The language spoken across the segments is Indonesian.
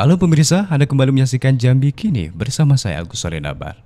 Halo pemirsa, Anda kembali menyaksikan Jambi Kini bersama saya Agus Solenabar.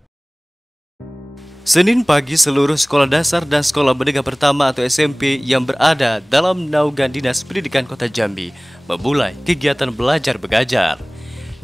Senin pagi seluruh sekolah dasar dan sekolah menengah pertama atau SMP yang berada dalam naungan Dinas Pendidikan Kota Jambi memulai kegiatan belajar begajar.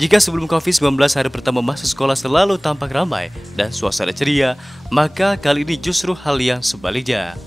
Jika sebelum COVID-19 hari pertama masuk sekolah selalu tampak ramai dan suasana ceria, maka kali ini justru hal yang sebaliknya.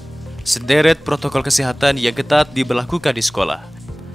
Sederet protokol kesehatan yang ketat diberlakukan di sekolah.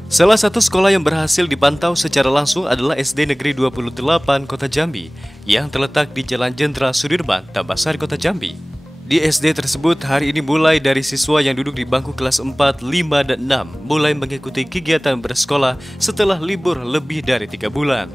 Salah satu sekolah yang berhasil dipantau secara langsung adalah SD Negeri 28 Kota Jambi yang terletak di Jalan Jenderal Sudirman, Tabasari Kota Jambi. Di SD tersebut hari ini mulai dari siswa yang duduk di bangku kelas 4, 5, dan 6 mulai mengikuti kegiatan bersekolah setelah libur lebih dari tiga bulan.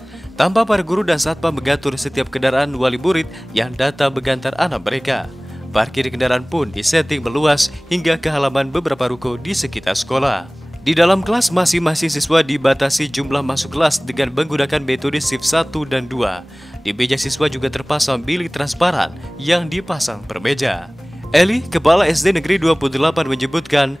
Tanpa para guru dan satpam mengatur setiap kendaraan wali murid yang datang mengantar anak mereka. Parkir kendaraan pun disetting meluas hingga ke halaman beberapa ruko di sekitar sekolah. Di dalam kelas masing-masing siswa dibatasi jumlah masuk kelas dengan menggunakan metode shift 1 dan 2. Di meja siswa juga terpasang bilik transparan yang dipasang per meja. Eli, Kepala SD Negeri 28 menyebutkan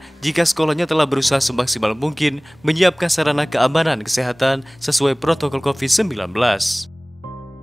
jika sekolahnya telah berusaha semaksimal mungkin menyiapkan sarana keamanan kesehatan sesuai protokol COVID-19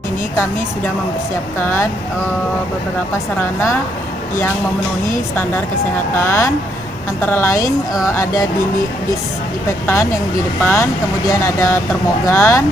ini kami sudah mempersiapkan uh, beberapa sarana yang memenuhi standar kesehatan antara lain uh, ada disinfektan yang di depan, kemudian ada termogan,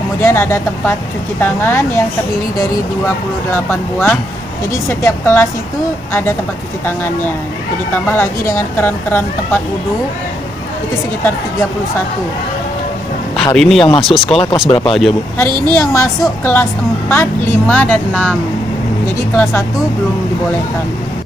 kemudian ada tempat cuci tangan yang terdiri dari 28 buah. Jadi setiap kelas itu ada tempat cuci tangannya. Jadi ditambah lagi dengan keran-keran tempat wudhu itu sekitar 31 hari ini yang masuk sekolah kelas berapa aja Bu? Hari ini yang masuk kelas 4, 5, dan 6 Jadi kelas 1 belum dibolehkan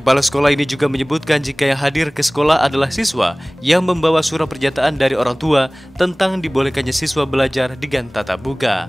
Kepala sekolah ini juga menyebutkan jika yang hadir ke sekolah adalah siswa yang membawa surat pernyataan dari orang tua tentang dibolehkannya siswa belajar dengan tatap muka.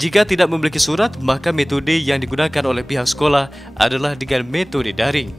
Jika tidak memiliki surat, maka metode yang digunakan oleh pihak sekolah adalah dengan metode daring.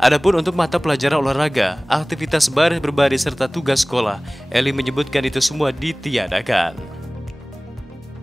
Adapun untuk mata pelajaran olahraga, aktivitas baris berbaris serta tugas sekolah, Eli menyebutkan itu semua ditiadakan.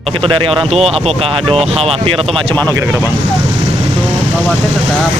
Oke, itu dari orang tua, apakah ada khawatir atau macam mana kira-kira bang? Itu khawatir tetap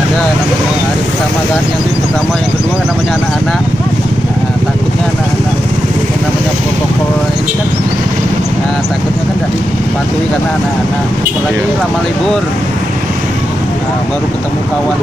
ada namanya hari pertama kan, yang pertama, yang kedua namanya anak-anak. Nah, takutnya anak-anak yang namanya protokol ini kan, nah, takutnya kan tidak dipatuhi karena anak-anak. Apalagi yeah. lama libur, nah, baru ketemu kawan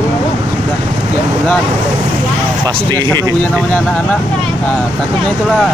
sudah sekian bulan nah, pasti seru ya namanya anak-anak nah, takutnya itulah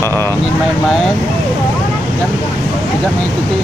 uh. ingin main-main dan tidak mengikuti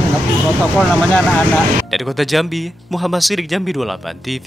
protokol namanya anak-anak dari kota Jambi Muhammad Sirik Jambi 28 TV